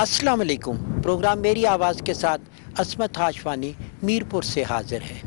السلام علیکم۔ پروگرام میری آواز کے ساتھ عصمت ہاشوانی میرپور سے حاضر ہے۔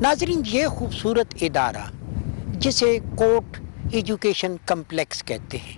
ناظرین، یہ خوبصورت ادارہ، جسے کوٹ ایجوکیشن کمپلیکس کہتے ہیں،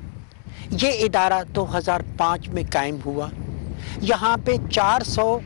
یہ ادارہ دو ہزار پانچ میں قائم ہوا۔ یہاں پہ چار سو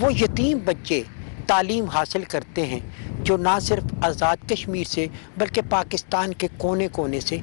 وہ یتیم بچے تعلیم حاصل کرتے ہیں جو نہ صرف آزاد کشمیر سے بلکہ پاکستان کے کونے کونے سے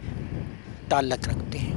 تعلق رکھتے ہیں۔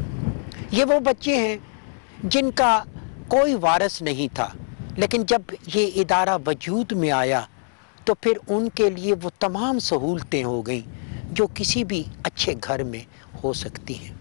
یہ وہ بچے ہیں جن کا کوئی وارث نہیں تھا۔ لیکن جب یہ ادارہ وجود میں آیا تو پھر ان کے لیے وہ تمام سہولتیں ہو گئیں جو کسی بھی اچھے گھر میں ہو سکتی ہیں۔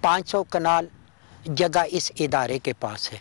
پانچ سو کنال جگہ اس ادارے کے پاس ہے۔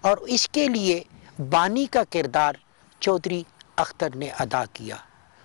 اور اس کے لیے بانی کا کردار چودھری اختر نے ادا کیا۔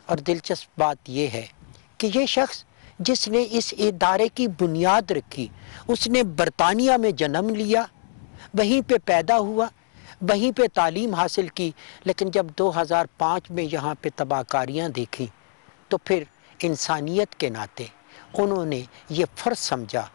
اور دلچسپ بات یہ ہے کہ یہ شخص جس نے اس ادارے کی بنیاد رکھی، اس نے برطانیہ میں جنم لیا وہیں پہ پیدا ہوا، وہیں پہ تعلیم حاصل کی، لیکن جب دو ہزار پانچ میں یہاں پہ تباہ کاریاں دیکھی تو پھر انسانیت کے ناطے انہوں نے یہ فرض سمجھا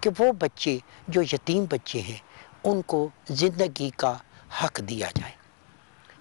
کہ وہ بچے، جو یتیم بچے ہیں، ان کو زندگی کا حق دیا جائے۔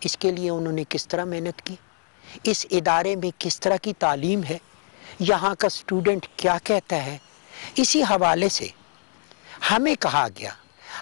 اس کے لیے انہوں نے کس طرح محنت کی؟ اس ادارے میں کس طرح کی تعلیم ہے؟ یہاں کا سٹوڈنٹ کیا کہتا ہے؟ اسی حوالے سے ہمیں کہا گیا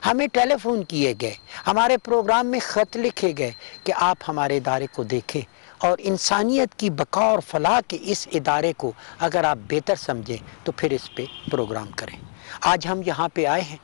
ہمیں ٹیلی فون کیے گئے۔ ہمارے پروگرام میں خط لکھے گئے کہ آپ ہمارے ادارے کو دیکھیں اور انسانیت کی بقا اور فلاح کے اس ادارے کو اگر آپ بہتر سمجھیں تو پھر اس پہ پروگرام کریں۔ آج ہم یہاں پہ آئے ہیں۔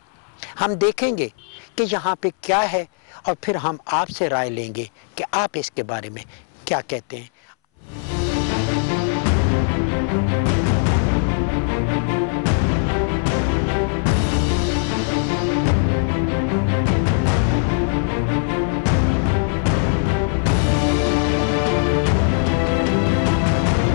ہم دیکھیں گے کہ یہاں پہ کیا ہے اور پھر ہم آپ سے رائے لیں گے کہ آپ اس کے بارے میں کیا کہتے ہیں۔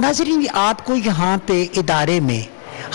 ناظرین، آپ کو یہاں پہ ادارے میں،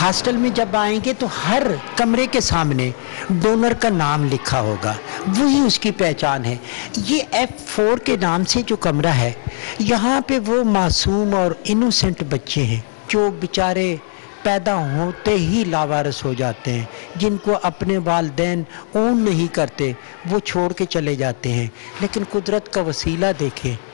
ہاسٹل میں جب آئیں گے تو ہر کمرے کے سامنے ڈونر کا نام لکھا ہوگا۔ وہی اس کی پہچان ہے۔ یہ ایف فور کے نام سے جو کمرہ ہے، یہاں پہ وہ معصوم اور انوسنٹ بچے ہیں جو بیچارے پیدا ہوتے ہی لاوارس ہو جاتے ہیں، جن کو اپنے والدین اون نہیں کرتے، وہ چھوڑ کے چلے جاتے ہیں۔ لیکن قدرت کا وسیلہ دیکھیں۔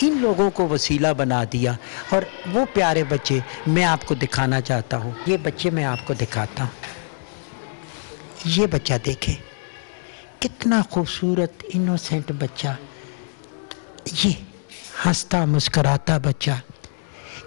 ان لوگوں کو وسیلہ بنا دیا اور وہ پیارے بچے میں آپ کو دکھانا چاہتا ہوں۔ یہ بچے میں آپ کو دکھاتا ہوں۔ یہ بچہ دیکھیں۔ کتنا خوبصورت انوسینٹ بچہ۔ یہ ہنستا، مسکراتا بچہ۔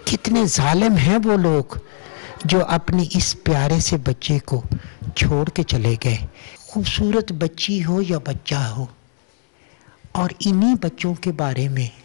کتنے ظالم ہیں وہ لوگ جو اپنی اس پیارے سے بچے کو چھوڑ کے چلے گئے۔ خوبصورت بچی ہو یا بچہ ہو، اور انہی بچوں کے بارے میں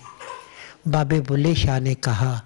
بابے بلے شاہ نے کہا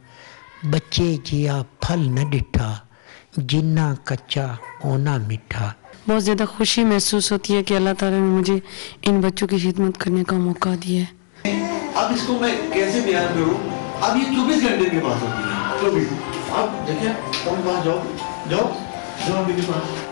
بچے جیا پھل نہ ڈٹھا جنا کچا اونا میٹھا. بہت زیادہ خوشی محسوس ہوتی ہے کہ اللہ تعالیٰ نے مجھے ان بچوں کی خدمت کرنے کا موقع دیا ہے۔ اب اس کو میں کیسے بیان کروں؟ اب یہ چوبیس گھنٹے کے پاس ہوتی ہے۔ چوبیس اب دیکھیں تم پاس جاؤ جاؤ جاؤ میرے پاس۔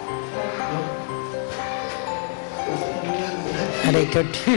ارے گڈ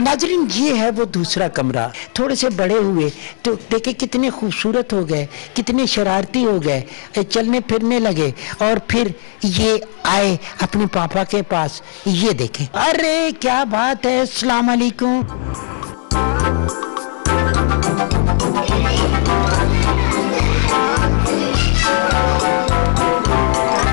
ناظرین، یہ ہے وہ دوسرا کمرہ۔ تھوڑے سے بڑے ہوئے تو دیکھیں کتنے خوبصورت ہو گئے، کتنے شرارتی ہو گئے چلنے پھرنے لگے۔ اور پھر یہ آئے اپنے پاپا کے پاس۔ یہ دیکھیں۔ ارے، کیا بات ہے، السلام علیکم۔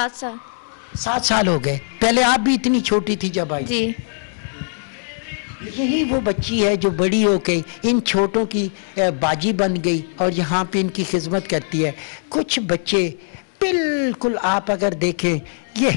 سات سال۔ سات سال ہو گئے۔ پہلے آپ بھی اتنی چھوٹی تھی جب آئی۔ جی۔ یہی وہ بچی ہے جو بڑی ہو کے ان چھوٹوں کی باجی بن گئی اور یہاں پہ ان کی خدمت کرتی ہے۔ کچھ بچے بالکل آپ اگر دیکھیں یہ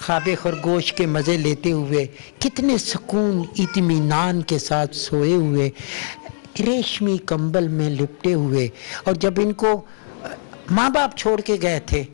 خواب خرگوش کے مزے لیتے ہوئے کتنے سکون اطمینان کے ساتھ سوئے ہوئے ریشمی کمبل میں لپٹے ہوئے۔ اور جب ان کو ماں باپ چھوڑ کے گئے تھے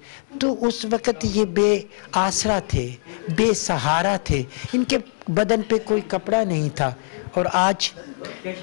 تو اس وقت یہ بے آسرا تھے بے سہارا تھے۔ ان کے بدن پہ کوئی کپڑا نہیں تھا۔ اور آج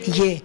یہ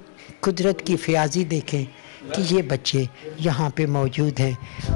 قدرت کی فیاضی دیکھیں کہ یہ بچے یہاں پہ موجود ہیں۔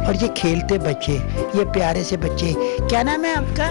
اور یہ کھیلتے بچے یہ پیارے سے بچے۔ کیا نام ہے آپ کا؟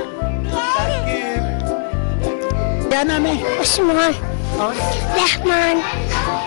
کیا نام ہے؟ عثمان۔ اور رحمان۔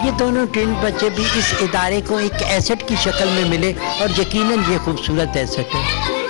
یہ دونوں ٹرین بچے بھی اس ادارے کو ایک ایسٹ کی شکل میں ملے اور یقیناً یہ خوبصورت ایسٹ ہے۔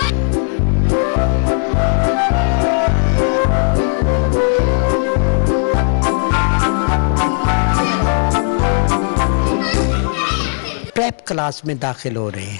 پریپ کلاس میں داخل ہو رہے ہیں۔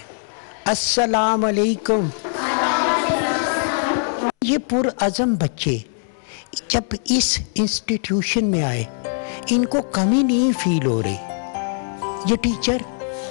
السلام علیکم۔ یہ پرعزم بچے جب اس انسٹیٹیوشن میں آئے ان کو کمی نہیں فیل ہو رہی۔ یہ ٹیچر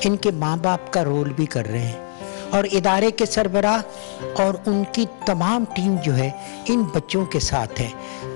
ان کے ماں باپ کا رول بھی کر رہے ہیں اور ادارے کے سربراہ اور ان کی تمام ٹیم جو ہے ان بچوں کے ساتھ ہے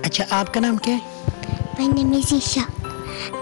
اچھا آپ کا نام کیا ہے؟ Name is Isha.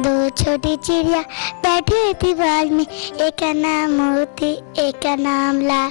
دو چھوٹی چڑیا بیٹھی ہوئی تھی باغ میں۔ ایک کا نام موتی ایک کا نام لال۔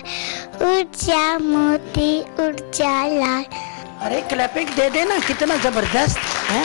اڑ جا موتی اڑ جا لال۔ ارے کلیپنگ دے دینا کتنا زبردست ہے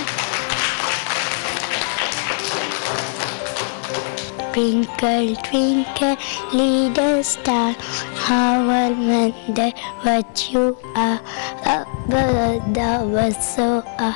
Twinkle, twinkle, little star, how I wonder what you are. A bird that was so uh,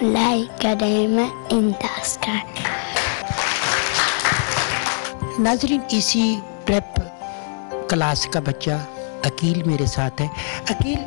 like a diamond in the sky. ناظرین اسی پریپ کلاس کا بچہ عقیل میرے ساتھ ہے عقیل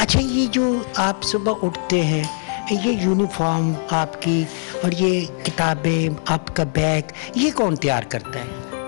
اچھا یہ جو آپ صبح اٹھتے ہیں یہ یونیفارم آپ کی اور یہ کتابیں آپ کا بیگ یہ کون تیار کرتا ہے؟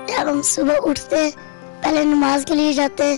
جب ہم صبح اٹھتے پہلے نماز کے لیے جاتے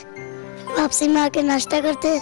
واپسی میں آ کے ناشتہ کرتے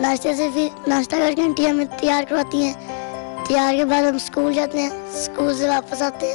ناشتے سے پھر ناشتہ کر کے آنٹی ہمیں تیار کرواتی ہیں۔ تیار کے بعد ہم اسکول جاتے ہیں اسکول سے واپس آتے ہیں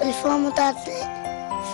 یونیفارم اتارتے ہیں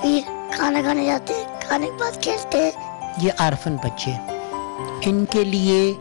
پھر کھانا کھانے جاتے ہیں کھانے کے بعد کھیلتے۔ ہیں یہ آرفن بچے ان کے لیے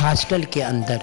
ہاسٹل کے اندر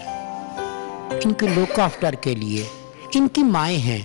ان کے لوک آفٹر کے لیے ان کی مائیں ہیں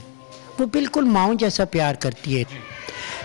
وہ بالکل ماؤں جیسا پیار کرتی ہے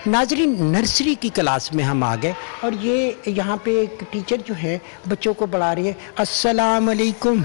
ناظرین نرسری کی کلاس میں ہم آ گئے اور یہ یہاں پہ ایک ٹیچر جو ہے بچوں کو پڑھا رہی ہے السلام علیکم۔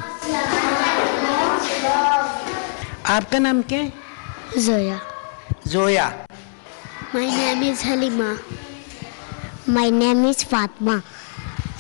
آپ کا نام کیا ہے؟ زویا۔ زویا۔ مائی نیم از حلیمہ مائی نیم از فاطمہ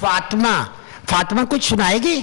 فاطمہ۔ فاطمہ کچھ سنائے گی؟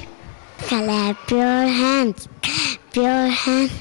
Clap your hands, clap your hands.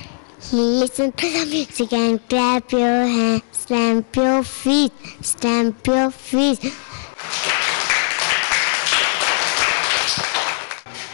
Listen to the music and clap your hands. Stamp your feet, stamp your feet.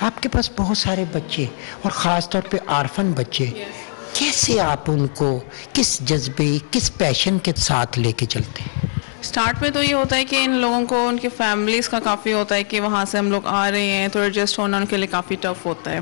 آپ کے پاس بہت سارے بچے اور خاص طور پہ آرفن بچے کیسے آپ ان کو کس جذبے کس پیشن کے ساتھ لے کے چلتے ہیں اسٹارٹ میں تو یہ ہوتا ہے کہ ان لوگوں کو، ان کی فیملیز کا کافی ہوتا ہے کہ وہاں سے ہم لوگ آ رہے ہیں، تو ایڈجسٹ ہونا ان کے لیے کافی ٹف ہوتا ہے۔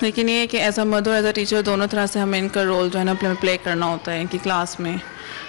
لیکن یہ ہے کہ as a mother as a teacher دونوں طرح سے ہمیں ان کا رول جو ہے نا پلے کرنا ہوتا ہے ان کی کلاس میں۔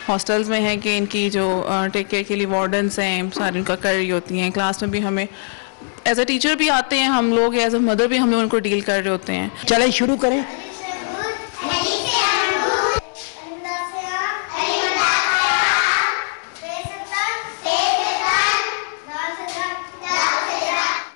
ہاسٹلس میں ہے کہ ان کی جو ٹیک کیئر کے لیے وارڈنس ہیں ساری ان کا کر رہی ہوتی ہیں۔ کلاس میں بھی ہمیں ایز اے ٹیچر بھی آتے ہیں ہم لوگ ایز اے مدر بھی ہم لوگ ان کو ڈیل کر رہے ہوتے ہیں۔ چلیں شروع کریں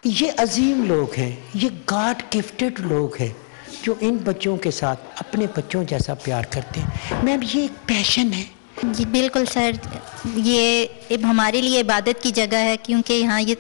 یہ عظیم لوگ ہیں، یہ گاڈ گفٹڈ لوگ ہیں جو ان بچوں کے ساتھ اپنے بچوں جیسا پیار کرتے ہیں۔ میم، یہ ایک پیشن ہے۔ جی بالکل سر، یہ اب ہمارے لیے عبادت کی جگہ ہے کیونکہ یہاں یہ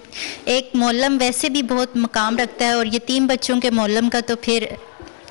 ایک مولم ویسے بھی بہت مقام رکھتا ہے اور یہ تین بچوں کے مولم کا تو پھر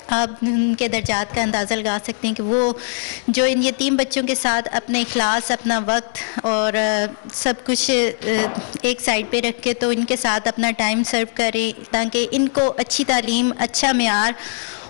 آپ ان کے درجات کا اندازہ لگا سکتے ہیں کہ وہ جو ان یہ تین بچوں کے ساتھ اپنے اخلاص اپنا وقت اور سب کچھ ایک سائڈ پہ رکھ کے تو ان کے ساتھ اپنا ٹائم سرو کریں تاکہ ان کو اچھی تعلیم اچھا معیار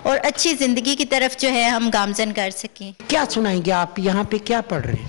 اور اچھی زندگی کی طرف جو ہے ہم گامزن کر سکیں۔ کیا سنائیں گے آپ؟ یہاں پہ کیا پڑھ رہے ہیں؟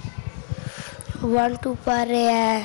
ون ٹو پڑھ رہے ہیں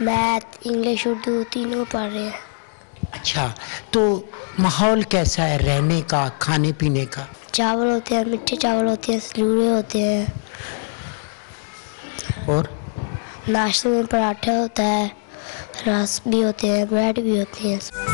میتھ انگلش اردو تینوں پڑھ رہے ہیں۔ اچھا تو ماحول کیسا ہے رہنے کا کھانے پینے کا؟ چاول ہوتے ہیں میٹھے چاول ہوتے ہیں سلوڑے ہوتے ہیں۔ اور؟ ناشتے میں پراٹھا ہوتا ہے رس بھی ہوتے ہیں بریڈ بھی ہوتی ہیں۔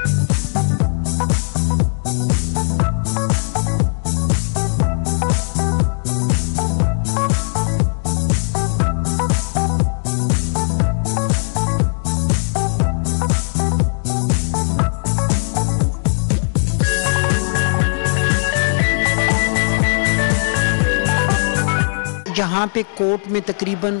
جہاں پہ کوٹ میں تقریباً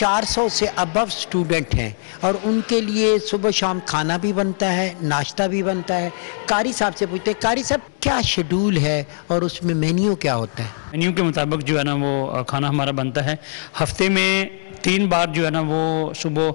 چار سو سے ابو سٹوڈنٹ ہیں اور ان کے لیے صبح شام کھانا بھی بنتا ہے، ناشتہ بھی بنتا ہے۔ قاری صاحب سے پوچھتے ہیں، قاری صاحب، کیا شیڈول ہے اور اس میں مینیو کیا ہوتا ہے؟ مینیو کے مطابق جو ہے نا وہ کھانا ہمارا بنتا ہے۔ ہفتے میں تین بار جو ہے نا وہ صبح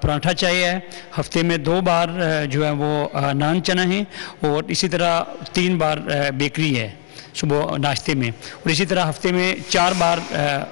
پراٹھا چاہیے ہے۔ ہفتے میں دو بار جو ہے وہ نان چنا ہے اور اسی طرح تین بار بیکری ہے۔ صبح ناشتے میں۔ اور اسی طرح ہفتے میں چار بار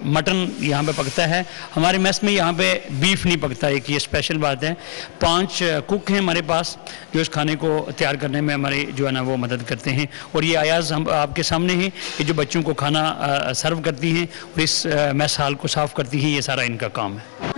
مٹن یہاں پہ پکتا ہے۔ ہمارے میس میں یہاں پہ بیف نہیں پکتا، ایک یہ اسپیشل بات ہے۔ پانچ کک ہیں ہمارے پاس جو اس کھانے کو تیار کرنے میں ہماری جو ہے نا وہ مدد کرتے ہیں۔ اور یہ آیاز ہم، آپ کے سامنے ہیں۔ کہ جو بچوں کو کھانا سرو کرتی ہیں اور اس میس حال کو صاف کرتی ہیں، یہ سارا ان کا کام ہے۔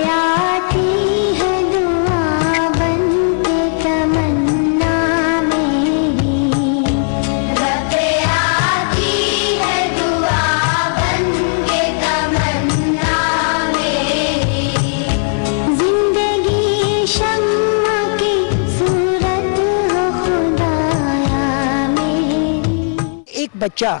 بچہ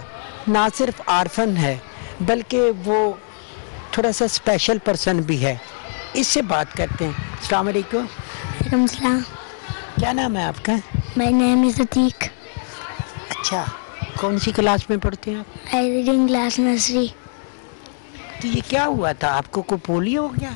نہ صرف آرفن ہے بلکہ وہ تھوڑا سا اسپیشل پرسن بھی ہے۔ اس سے بات کرتے ہیں۔ السلام علیکم۔ وعلیکم السلام۔ کیا نام ہے آپ کا؟ میں نیم از اچھا کون سی کلاس میں پڑھتے ہیں آپ؟ آئی کلاس نرسری تو یہ کیا ہوا تھا؟ آپ کو کوئی پولیو ہو گیا؟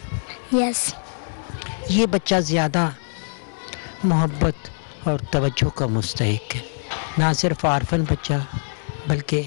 یس یہ بچہ زیادہ محبت اور توجہ کا مستحق ہے۔ نہ صرف عارفن بچہ۔ بلکہ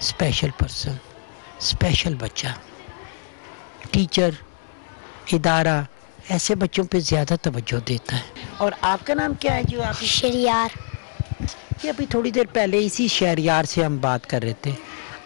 اسپیشل پرسن اسپیشل بچہ ٹیچر ادارہ ایسے بچوں پہ زیادہ توجہ دیتا ہے۔ اور آپ کا نام کیا ہے جو آپ شریار یہ ابھی تھوڑی دیر پہلے اسی شہریار سے ہم بات کر رہے تھے۔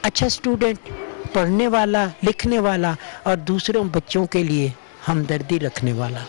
اچھا اسٹوڈنٹ پڑھنے والا لکھنے والا اور دوسروں بچوں کے لیے ہمدردی رکھنے والا۔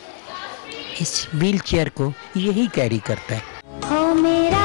اس ویل چیئر کو یہی کیری کرتا ہے۔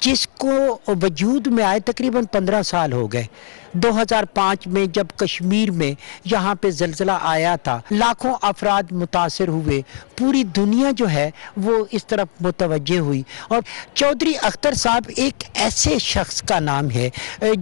جس کو وجود میں آئے تقریباً پندرہ سال ہو گئے۔ دو ہزار پانچ میں جب کشمیر میں یہاں پہ زلزلہ آیا تھا، لاکھوں افراد متاثر ہوئے، پوری دنیا جو ہے وہ اس طرف متوجہ ہوئی اور چودھری اختر صاحب ایک ایسے شخص کا نام ہے،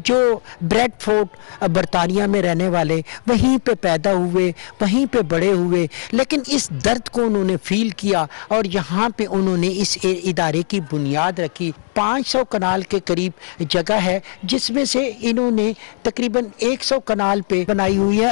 جو بریڈ فورٹ برطانیہ میں رہنے والے، وہیں پہ پیدا ہوئے، وہیں پہ بڑے ہوئے، لیکن اس درد کو انہوں نے فیل کیا اور یہاں پہ انہوں نے اس ادارے کی بنیاد رکھی۔ پانچ سو کنال کے قریب جگہ ہے، جس میں سے انہوں نے تقریباً ایک سو کنال پہ بنائی ہوئی ہے۔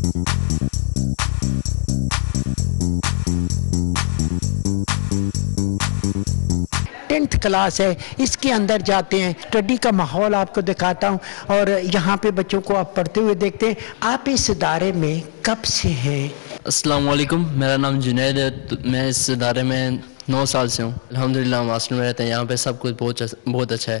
ٹینتھ کلاس ہے۔ اس کے اندر جاتے ہیں۔ سٹڈی کا ماحول آپ کو دکھاتا ہوں اور یہاں پہ بچوں کو آپ پڑھتے ہوئے دیکھتے ہیں۔ آپ اس ادارے میں کب سے ہیں؟ السلام علیکم۔ میرا نام جنید ہے۔ میں اس ادارے میں نو سال سے ہوں۔ الحمدللہ ہم ہاسٹل میں رہتے ہیں۔ یہاں پہ سب کچھ اچھا- بہت اچھا ہے۔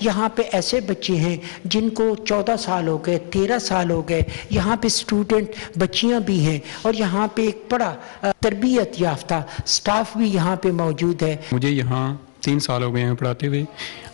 یہاں پہ ایسے بچے ہیں جن کو چودہ سال ہو گئے تیرہ سال ہو گئے۔ یہاں پہ اسٹوڈنٹ بچیاں بھی ہیں اور یہاں پہ ایک بڑا تربیت یافتہ سٹاف بھی یہاں پہ موجود ہے۔ مجھے یہاں تین سال ہو گئے ہیں پڑھاتے ہوئے۔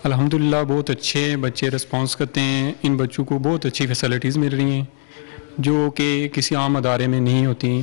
الحمدللہ بہت اچھے بچے رسپانس کرتے ہیں۔ ان بچوں کو بہت اچھی فیسلٹیز مل رہی ہیں۔ جو کہ کسی عام ادارے میں نہیں ہوتی۔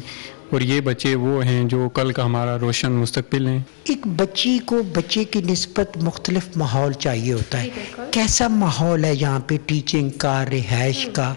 اور یہ بچے وہ ہیں جو کل کا ہمارا روشن مستقبل ہیں۔ ایک بچی کو بچے کی نسبت مختلف ماحول چاہیے ہوتا ہے۔ کیسا ماحول ہے یہاں پہ ٹیچنگ کا، رہائش کا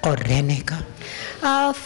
اور رہنے کا؟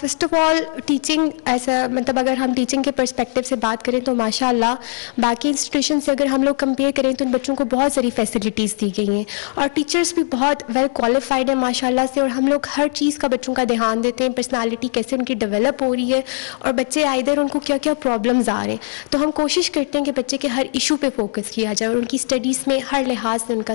First of all teaching as مطلب اگر ہم ٹیچنگ کے پرسپیکٹیو سے بات کریں تو ماشاء اللہ باقی انسٹیٹیوشن سے اگر ہم لوگ کمپیئر کریں تو ان بچوں کو بہت ساری فیسلٹیز دی گئی ہیں۔ اور ٹیچرس بھی بہت ویل کوالیفائڈ ہیں ماشاء اللہ سے اور ہم لوگ ہر چیز کا بچوں کا دھیان دیتے ہیں پرسنالٹی کیسے ان کی ڈیولپ ہو رہی ہے اور بچے آئے در ان کو کیا کیا پرابلمز آ رہے ہیں۔ تو ہم کوشش کرتے ہیں کہ بچے کے ہر ایشو پہ فوکس کیا جائے اور ان کی اسٹڈیز میں ہر لحاظ سے ان کا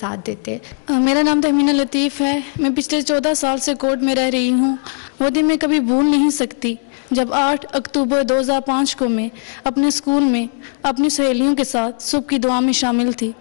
ساتھ دیتے ہیں۔ uh, میرا نام تحمینہ لطیف ہے۔ میں پچھلے چودہ سال سے کوٹ میں رہ رہی ہوں۔ وہ دن میں کبھی بھول نہیں سکتی جب آٹھ اکتوبر دو ہزار پانچ کو میں اپنے اسکول میں اپنی سہیلیوں کے ساتھ صبح کی دعا میں شامل تھی۔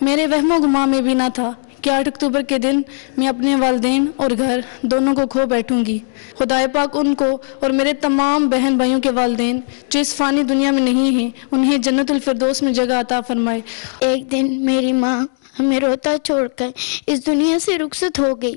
میرے وہم و گما میں بھی نہ تھا کہ آٹھ اکتوبر کے دن میں اپنے والدین اور گھر دونوں کو کھو بیٹھوں گی۔ خدائے پاک ان کو اور میرے تمام بہن بھائیوں کے والدین جو اس فانی دنیا میں نہیں ہیں، انہیں جنت الفردوس میں جگہ عطا فرمائے۔ ایک دن میری ماں ہمیں روتا چھوڑ کر اس دنیا سے رخصت ہو گئی۔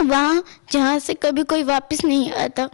وہاں جہاں سے کبھی کوئی واپس نہیں آتا۔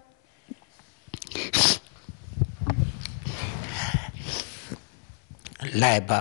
لائبہ۔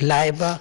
لائبہ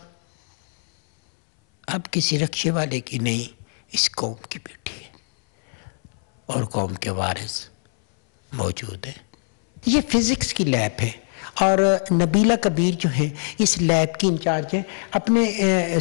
اب کسی رکشے والے کی نہیں، اس قوم کی بیٹی ہے۔ اور قوم کے وارث موجود ہیں۔ یہ فزکس کی لیب ہے۔ اور نبیلہ کبیر جو ہیں اس لیب کی انچارج ہیں۔ اپنے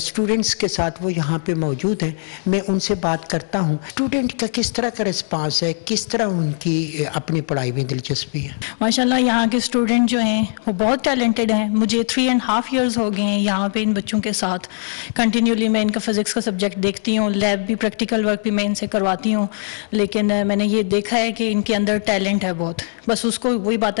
سٹوڈنٹس کے ساتھ وہ یہاں پہ موجود ہیں۔ میں ان سے بات کرتا ہوں۔ اسٹوڈنٹ کا کس طرح کا رسپانس ہے؟ کس طرح ان کی اپنی پڑھائی میں دلچسپی ہے؟ ماشاء اللہ یہاں کے اسٹوڈنٹ جو ہیں، وہ بہت ٹیلنٹڈ ہیں۔ مجھے تھری اینڈ ہاف ایئرز ہو گئے ہیں یہاں پہ ان بچوں کے ساتھ۔ کنٹینیولی میں ان کا فزکس کا سبجیکٹ دیکھتی ہوں۔ لیب بھی پریکٹیکل ورک بھی میں ان سے کرواتی ہوں۔ لیکن میں نے یہ دیکھا ہے کہ ان کے اندر ٹیلنٹ ہے بہت۔ بس اس کو وہی بات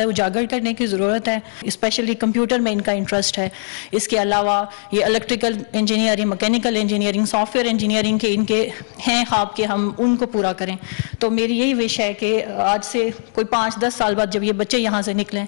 ہے، اجاگر کرنے کی ضرورت ہے۔ اسپیشلی کمپیوٹر میں ان کا انٹرسٹ ہے اس کے علاوہ یہ electrical engineering mechanical engineering software engineering کے ان کے ہیں خواب کہ ہم ان کو پورا کریں تو میری یہی وش ہے کہ آج سے کوئی پانچ دس سال بعد جب یہ بچے یہاں سے نکلیں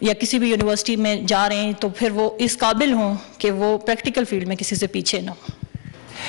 یا کسی بھی یونیورسٹی میں جا رہے ہیں، تو پھر وہ اس قابل ہوں کہ وہ پریکٹیکل فیلڈ میں کسی سے پیچھے نہ ہوں۔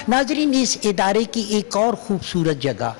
ناظرین، اس ادارے کی ایک اور خوبصورت جگہ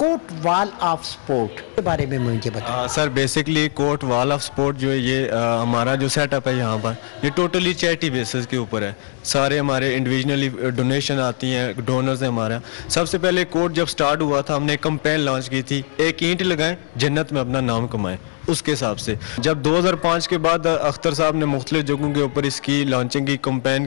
کوٹ وال آف سپورٹ کے بارے میں مجھے بتائیں۔ سر بیسکلی کوٹ وال آف سپورٹ جو یہ ہمارا جو سیٹ اپ ہے یہاں پر، یہ ٹوٹلی چیریٹی بیسس کے اوپر ہے۔ سارے ہمارے انڈویجنلی ڈونیشن آتی ہیں ڈونرز ہیں ہمارے۔ سب سے پہلے کوٹ جب سٹارٹ ہوا تھا، ہم نے کمپین لانچ کی تھی۔ ایک اینٹ لگائیں، جنت میں اپنا نام کمائیں۔ اس کے حساب سے۔ جب دو ہزار پانچ کے بعد اختر صاحب نے مختلف جگہوں کے اوپر اس کی لانچنگ کی کمپین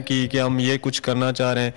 کی کہ ہم یہ کچھ کرنا چاہ رہے ہیں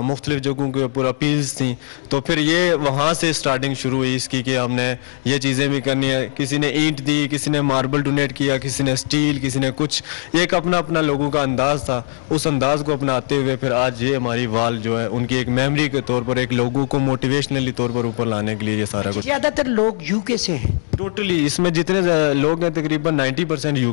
مختلف جگہوں کے اوپر اپیلز تھیں۔ تو پھر یہ وہاں سے سٹارٹنگ شروع ہوئی اس کی کہ ہم نے یہ چیزیں بھی کرنی ہے کسی نے اینٹ دی کسی نے ماربل ڈونیٹ کیا کسی نے اسٹیل کسی نے کچھ۔ ایک اپنا اپنا لوگوں کا انداز تھا۔ اس انداز کو اپناتے ہوئے پھر آج یہ ہماری وال جو ہے ان کی ایک میموری کے طور پر ایک لوگوں کو موٹیویشنلی طور پر اوپر لانے کے لیے یہ سارا کچھ۔ زیادہ تر لوگ یو کے سے ہیں۔ ٹوٹلی اس میں جتنے لوگ ہیں تقریباً نائنٹی پرسینٹ یو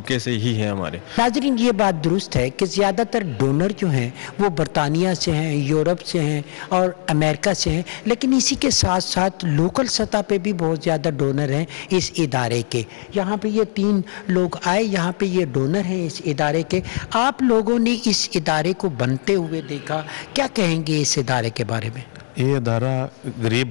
کے سے ہی ہیں ہمارے۔ ناظرین یہ بات درست ہے کہ زیادہ تر ڈونر جو ہیں وہ برطانیہ سے ہیں یورپ سے ہیں اور امریکہ سے ہیں لیکن اسی کے ساتھ ساتھ لوکل سطح پہ بھی بہت زیادہ ڈونر ہیں اس ادارے کے۔ یہاں پہ یہ تین لوگ آئے یہاں پہ یہ ڈونر ہیں اس ادارے کے۔ آپ لوگوں نے اس ادارے کو بنتے ہوئے دیکھا کیا کہیں گے اس ادارے کے بارے میں؟ یہ ادارہ غریب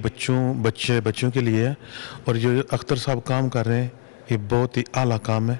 بچوں بچے بچوں کے لیے ہے اور جو اختر صاحب کام کر رہے ہیں یہ بہت ہی اعلیٰ کام ہے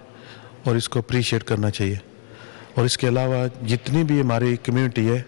اور اس کو اپریشیٹ کرنا چاہیے۔ اور اس کے علاوہ جتنی بھی ہماری کمیونٹی ہے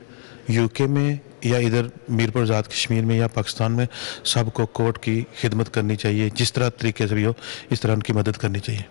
یو کے میں یا ادھر میرپور ذات کشمیر میں یا پاکستان میں سب کو کورٹ کی خدمت کرنی چاہیے۔ جس طرح طریقے سے بھی ہو اس طرح ان کی مدد کرنی چاہیے۔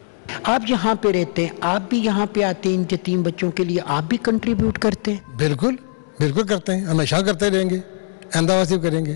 آپ یہاں پہ رہتے ہیں آپ بھی یہاں پہ آتے ہیں ان یتیم بچوں کے لیے آپ بھی کنٹریبیوٹ کرتے؟ ہیں بالکل بالکل کرتے ہیں۔ ہمیشہ کرتے رہیں گے احمد سے کریں گے۔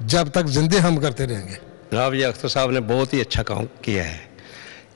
جب تک زندے ہم کرتے رہیں گے۔ راویہ اختر صاحب نے بہت ہی اچھا کام کیا ہے۔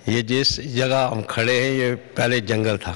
یہ جس جگہ ہم کھڑے ہیں یہ پہلے جنگل تھا۔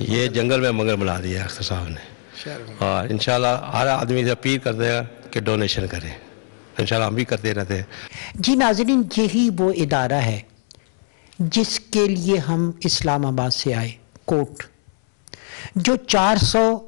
یہ جنگل میں مگر بنا دیا اختر صاحب نے۔ اور انشاءاللہ ہر آدمی سے اپیل کر دیا کہ ڈونیشن کریں۔ انشاءاللہ ہم بھی کرتے رہتے ہیں۔ جی ناظرین یہی وہ ادارہ ہے جس کے لیے ہم اسلام آباد سے آئے کوٹ۔ جو چار سو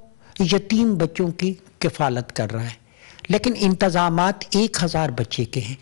یتیم بچوں کی کفالت کر رہا ہے لیکن انتظامات ایک ہزار بچے کے ہیں۔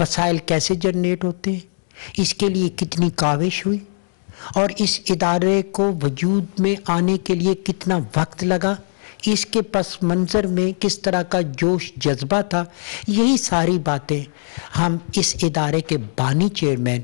وسائل کیسے جنریٹ ہوتے ہیں؟ اس کے لیے کتنی کاوش ہوئی اور اس ادارے کو وجود میں آنے کے لیے کتنا وقت لگا؟ اس کے پس منظر میں کس طرح کا جوش جذبہ تھا؟ یہی ساری باتیں ہم اس ادارے کے بانی چیئرمین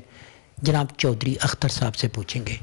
جناب چودھری اختر صاحب سے پوچھیں گے۔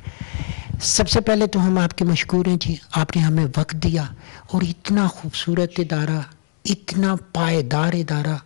سب سے پہلے تو ہم آپ کے مشکور ہیں جی آپ نے ہمیں وقت دیا اور اتنا خوبصورت ادارہ، اتنا پائیدار ادارہ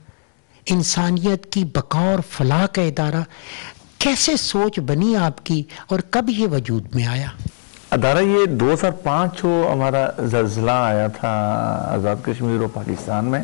انسانیت کی بقا اور فلاح کا ادارہ کیسے سوچ بنی آپ کی اور کب یہ وجود میں آیا؟ ادارہ، یہ دو ہزار پانچ کو ہمارا زلزلہ آیا تھا آزاد کشمیر اور پاکستان میں،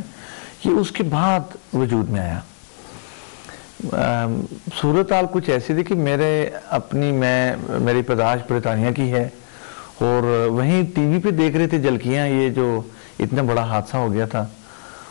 یہ اس کے بعد وجود میں آیا۔ صورتحال کچھ ایسی تھی کہ میرے اپنی، میں، میری پیدائش برطانیہ کی ہے اور وہیں ٹی وی پہ دیکھ رہے تھے جلکیاں یہ جو اتنا بڑا حادثہ ہو گیا تھا۔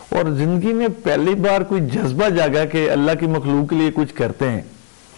اور زندگی میں پہلی بار کوئی جذبہ جاگا کہ اللہ کی مخلوق کے لیے کچھ کرتے ہیں،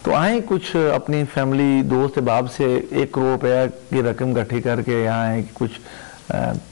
تو آئیں کچھ اپنی فیملی دوست باب سے ایک کروڑ روپیہ کی رقم اکٹھی کر کے یہاں آئیں کچھ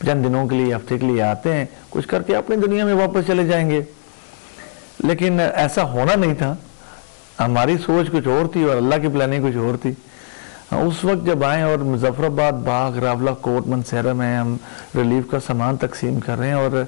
چند دنوں کے لیے، ہفتے کے لیے آتے ہیں، کچھ کر کے اپنی دنیا میں واپس چلے جائیں گے۔ لیکن ایسا ہونا نہیں تھا۔ ہماری سوچ کچھ اور تھی اور اللہ کی پلاننگ کچھ اور تھی۔ اس وقت جب آئیں اور مظفر آباد باغ، راولہ کوٹ منسیرہ میں ہم ریلیف کا سامان تقسیم کر رہے ہیں اور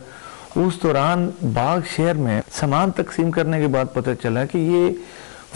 اس دوران باغ شہر میں سامان تقسیم کرنے کے بعد پتہ چلا کہ یہ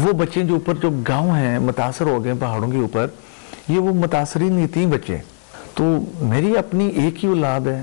وہ بچے جو اوپر جو گاؤں ہیں، متاثر ہو گئے پہاڑوں کے اوپر، یہ وہ متاثرین یتیم بچے تو میری اپنی ایک ہی اولاد ہے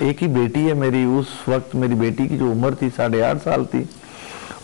ایک ہی بیٹی ہے میری۔ اس وقت میری بیٹی کی جو عمر تھی، ساڑھے آٹھ سال تھی۔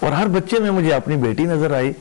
اور ہر بچے میں مجھے اپنی بیٹی نظر آئی۔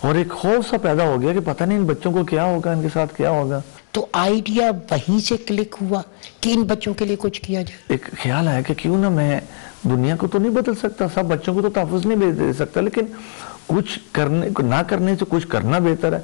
اور ایک خوف سا پیدا ہو گیا کہ پتہ نہیں ان بچوں کو کیا ہوگا، ان کے ساتھ کیا ہوگا۔ تو آئیڈیا وہیں سے کلک ہوا کہ ان بچوں کے لیے کچھ کیا جائے۔ ایک خیال ہے کہ کیوں نہ میں دنیا کو تو نہیں بدل سکتا، سب بچوں کو تو تحفظ نہیں دے سکتا، لیکن کچھ کرنے، نہ کرنے سے کچھ کرنا بہتر ہے۔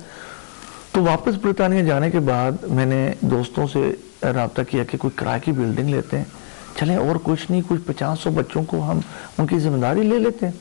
تو واپس برطانیہ جانے کے بعد میں نے دوستوں سے رابطہ کیا کہ کوئی کرائے کی بلڈنگ لیتے ہیں۔ چلیں اور کچھ نہیں، کچھ پچاس سو بچوں کو ہم ان کی ذمہ داری لے لیتے ہیں۔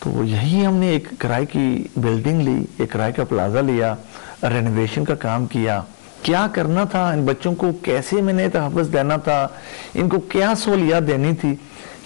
تو یہی ہم نے ایک کرائے کی بلڈنگ لی، ایک کرائے کا پلازا لیا رینویشن کا کام کیا۔ کیا کرنا تھا؟ ان بچوں کو کیسے میں نے تحفظ دینا تھا؟ ان کو کیا سہولیات دینی تھی؟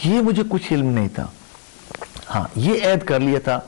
یہ مجھے کچھ علم نہیں تھا۔ ہاں یہ عید کر لیا تھا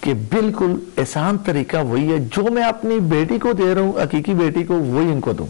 کہ بالکل احسان طریقہ وہی ہے۔ جو میں اپنی بیٹی کو دے رہا ہوں، حقیقی بیٹی کو، وہی ان کو دوں۔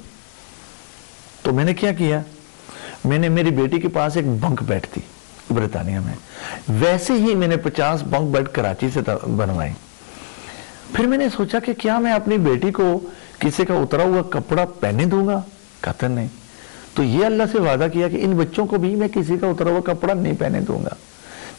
تو میں نے کیا کیا؟ میں نے میری بیٹی کے پاس ایک بنک بیٹھ تھی برطانیہ میں۔ ویسے ہی میں نے پچاس بنک بیڈ کراچی سے بنوائی۔ پھر میں نے سوچا کہ کیا میں اپنی بیٹی کو کسی کا اترا ہوا کپڑا پہنے دوں گا؟ قطر نہیں۔ تو یہ اللہ سے وعدہ کیا کہ ان بچوں کو بھی میں کسی کا اترا ہوا کپڑا نہیں پہنے دوں گا۔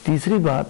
تیسری بات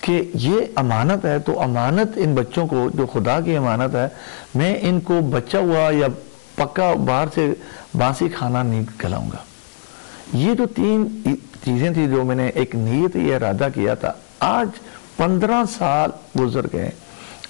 کہ یہ امانت ہے تو امانت ان بچوں کو، جو خدا کی امانت ہے، میں ان کو بچہ ہوا یا پکا باہر سے بانسی کھانا نہیں کھلاؤں گا۔ یہ جو تین چیزیں تھی جو میں نے ایک نیت یہ ارادہ کیا تھا۔ آج پندرہ سال گزر گئے۔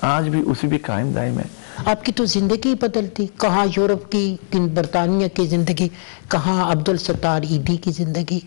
آج بھی اسی بھی قائم دائم ہے آپ کی تو زندگی بدلتی، کہاں یورپ کی برطانیہ کی زندگی، کہاں عبد الستار عیدی کی زندگی؟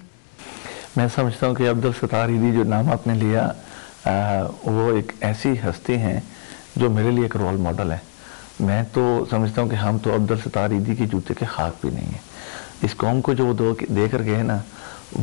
میں سمجھتا ہوں کہ عبد الستار عیدی جو نام آپ نے لیا وہ ایک ایسی ہستی ہیں جو میرے لیے ایک رول ماڈل ہے۔ میں تو سمجھتا ہوں کہ ہم تو عبد الستار عیدی کے جوتے کے خاک بھی نہیں ہیں۔ اس قوم کو جو وہ دے کر گئے نا،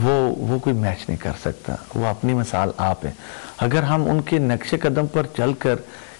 وہ وہ کوئی میچ نہیں کر سکتا۔ وہ اپنی مثال آپ ہے اگر ہم ان کے نقش قدم پر چل کر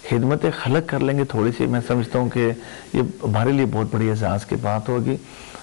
خدمت خلق کر لیں گے، تھوڑی سی میں سمجھتا ہوں کہ یہ ہمارے لیے بہت بڑی اعزاز کی بات ہوگی۔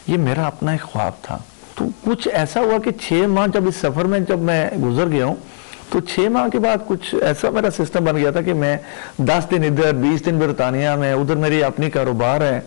یہ میرا اپنا ایک خواب تھا۔ تو کچھ ایسا ہوا کہ چھ ماہ جب اس سفر میں جب میں گزر گیا ہوں، تو چھ ماہ کے بعد کچھ ایسا میرا سسٹم بن گیا تھا کہ میں دس دن ادھر، بیس دن برطانیہ میں، ادھر میری اپنی کاروبار ہے۔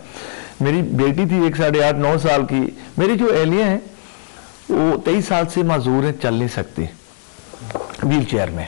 میری بیٹی تھی ایک ساڑھے آٹھ، نو سال کی۔ میری جو اہلیہ ہیں، وہ تیئیس سال سے معذور ہیں، چل نہیں سکتی۔ ویل چیئر میں۔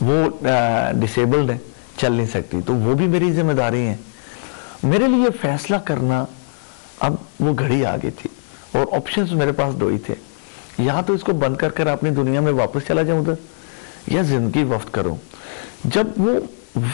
وہ ڈسیبلڈ ہیں۔ چل نہیں سکتی۔ تو وہ بھی میری ذمہ داری ہیں۔ میرے لیے فیصلہ کرنا اب وہ گھڑی آ گئی تھی اور آپشنز میرے پاس دو ہی تھے۔ یا تو اس کو بند کر کر اپنی دنیا میں واپس چلا جاؤں ادھر، یا زندگی وقت کروں۔ جب وہ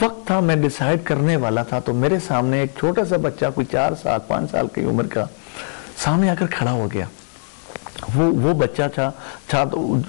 وقت تھا، میں ڈیسائیڈ کرنے والا تھا، تو میرے سامنے ایک چھوٹا سا بچہ، کوئی چار سال، پانچ سال کی عمر کا، سامنے آ کر کھڑا ہو گیا۔ وہ وہ بچہ تھا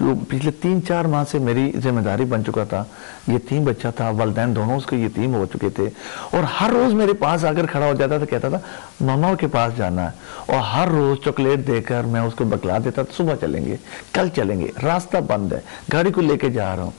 جو پچھلے تین چار ماہ سے میری ذمہ داری بن چکا تھا یتیم بچہ تھا، والدین دونوں اس کے یتیم ہو چکے تھے۔ اور ہر روز میرے پاس آ کر کھڑا ہو جاتا تھا، کہتا تھا، ماما کے پاس جانا ہے۔ اور ہر روز چاکلیٹ دے کر میں اس کو بکلا دیتا تھا، صبح چلیں گے، کل چلیں گے، راستہ بند ہے، گاڑی کو لے کے جا رہا ہوں۔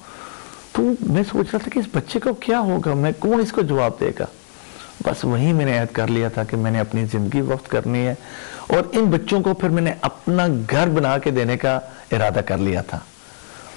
تو میں سوچ رہا تھا کہ اس بچے کو کیا ہوگا، میں کون اس کو جواب دے گا؟ بس وہی میں نے عید کر لیا تھا کہ میں نے اپنی زندگی وقت کرنی ہے۔ اور ان بچوں کو پھر میں نے اپنا گھر بنا کے دینے کا ارادہ کر لیا تھا۔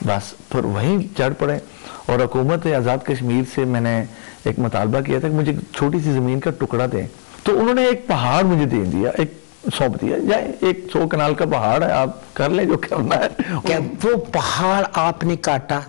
بس پھر وہیں چڑھ پڑے اور حکومت آزاد کشمیر سے میں نے ایک مطالبہ کیا تھا کہ مجھے چھوٹی سی زمین کا ٹکڑا دیں۔ تو انہوں نے ایک پہاڑ مجھے دے دیا، ایک سونپ دیا۔ یا ایک سو کنال کا پہاڑ ہے، آپ کر لیں جو کرنا ہے۔ وہ پہاڑ آپ نے کاٹا؟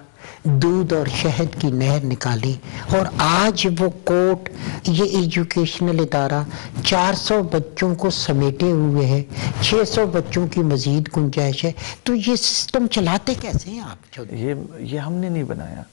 دودھ اور شہد کی نہر نکالی اور آج وہ کوٹ، یہ ایجوکیشنل ادارہ چار سو بچوں کو سمیٹے ہوئے ہے، چھ سو بچوں کی مزید گنجائش ہے۔ تو یہ سسٹم چلاتے کیسے ہیں آپ یہ یہ ہم نے نہیں بنایا۔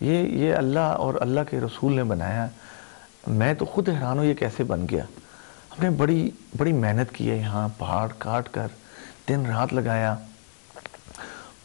یہ یہ اللہ اور اللہ کے رسول نے بنایا۔ میں تو خود حیران ہوں یہ کیسے بن گیا۔ ہم نے بڑی بڑی محنت کی ہے یہاں، پہاڑ کاٹ کر، دن رات لگایا۔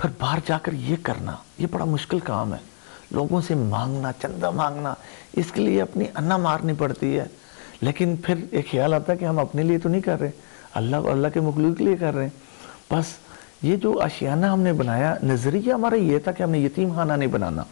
پھر باہر جا کر یہ کرنا، یہ بڑا مشکل کام ہے۔ لوگوں سے مانگنا، چندہ مانگنا، اس کے لیے اپنی انا مارنی پڑتی ہے۔ لیکن پھر ایک خیال آتا ہے کہ ہم اپنے لیے تو نہیں کر رہے، اللہ اللہ کے مخلوق کے لیے کر رہے۔ ہیں بس یہ جو اشیانہ ہم نے بنایا، نظریہ ہمارا یہ تھا کہ ہم نے یتیم خانہ نہیں بنانا۔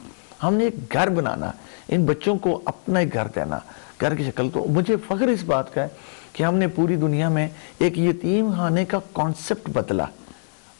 ہم نے ایک گھر بنانا، ان بچوں کو اپنا ایک گھر دینا۔ گھر کی شکل تو، مجھے فخر اس بات کا ہے کہ ہم نے پوری دنیا میں ایک یتیم خانے کا کانسیپٹ بدلا۔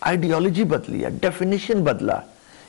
آئیڈیالوجی بدلی ہے ڈیفینیشن بدلا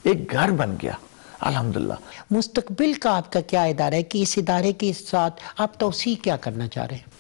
ایک گھر بن گیا الحمدللہ۔ مستقبل کا آپ کا کیا ادارہ ہے کہ اس ادارے کے ساتھ آپ توسیع کیا کرنا چاہ رہے ہیں؟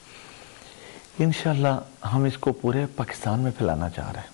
انشاءاللہ ہم اس کو پورے پاکستان میں پھیلانا چاہ رہے ہیں۔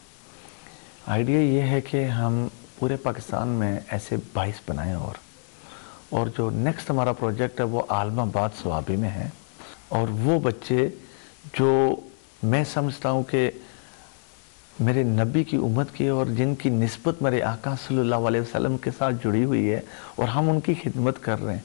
آئیڈیا یہ ہے کہ ہم پورے پاکستان میں ایسے بائیس بنائیں اور اور جو نیکسٹ ہمارا پروجیکٹ ہے وہ عالم آباد سوابی میں ہے۔ اور وہ بچے جو میں سمجھتا ہوں کہ میرے نبی کی امت کی اور جن کی نسبت میرے آقا صلی اللہ علیہ وسلم کے ساتھ جڑی ہوئی ہے اور ہم ان کی خدمت کر رہے ہیں،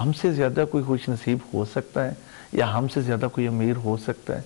ہم سے زیادہ کوئی خوش نصیب ہو سکتا ہے یا ہم سے زیادہ کوئی امیر ہو سکتا ہے؟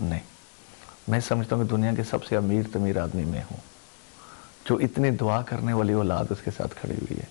نہیں۔ میں سمجھتا ہوں کہ دنیا کے سب سے امیر تمیر آدمی میں ہوں، جو اتنی دعا کرنے والی اولاد اس کے ساتھ کھڑی ہوئی ہے۔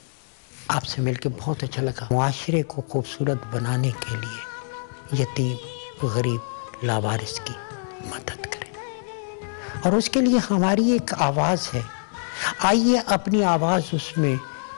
آپ سے مل کے بہت اچھا لگا۔ معاشرے کو خوبصورت بنانے کے لیے یتیم، غریب، لاوارث کی مدد کریں۔ اور اس کے لیے ہماری ایک آواز ہے۔ آئیے اپنی آواز اس میں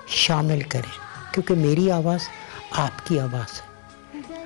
شامل کریں، کیونکہ میری آواز آپ کی آواز ہے۔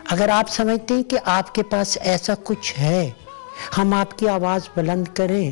اگر آپ سمجھتے ہیں کہ آپ کے پاس ایسا کچھ ہے، ہم آپ کی آواز بلند کریں،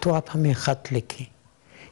تو آپ ہمیں خط لکھیں۔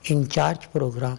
انچارج پروگرام،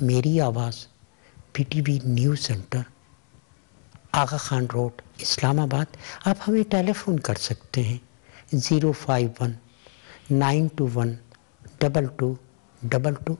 میری آواز، P T V news centre, Agha Khan road, Islamabad, آپ ہمیں ٹیلی فون کر سکتے ہیں۔ Zero five one nine two one double two double two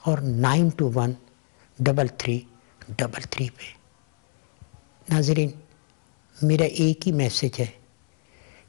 اور nine two one double three double three پہ۔ ناظرین، میرا ایک ہی میسج ہے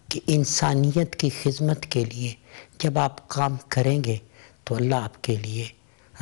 کہ انسانیت کی خدمت کے لیے جب آپ کام کریں گے تو اللہ آپ کے لیے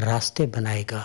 راستے بنائے گا،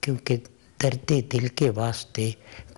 کیونکہ درد دل کے واسطے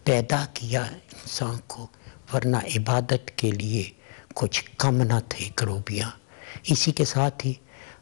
پیدا کیا انسان کو، ورنہ عبادت کے لیے کچھ کم نہ تھے کروبیاں اسی کے ساتھ ہی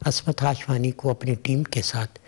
عصمت ہاشوانی کو اپنی ٹیم کے ساتھ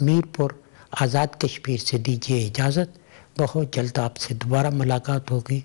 میر پور، آزاد کشمیر سے دیجیے اجازت، بہت جلد آپ سے دوبارہ ملاقات ہوگی۔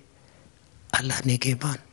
اللہ نے کے بان۔